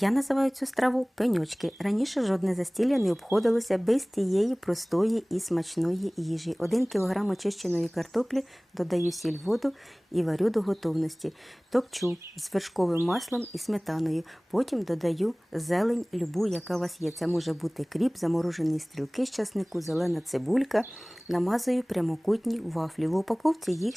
Я називаю цю страву пеньочки. Раніше жодне застілля не обходилося без тієї простої і смачної їжі. Один кілограм очищеної картоплі додаю сіль воду і варю до готовності. Топчу з вершковим маслом і сметаною. Потім додаю зелень, любу, яка у вас є. Це може бути кріп, заморожені стрілки з часнику, зелена цибулька. Намазую прямокутні вафлі. В упаковці їх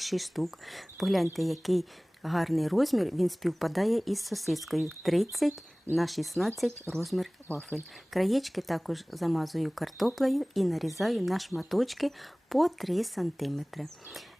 6 штук. Погляньте, який гарний розмір, він співпадає із сосискою 30 на 16 розмір вафель. Краєчки також замазую картоплею і нарізаю на шматочки по 3 см.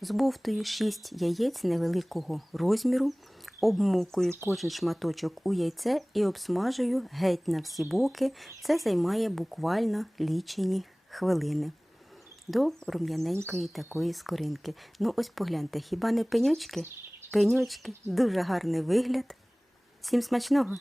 Збовтую 6 яєць невеликого розміру, обмокую кожен шматочок у яйце і обсмажую геть на всі боки. Це займає буквально лічені хвилини до рум'яненької такої скоринки. Ну, ось погляньте, хіба не пеньочки? Пеньочки, дуже гарний вигляд. Всім смачного!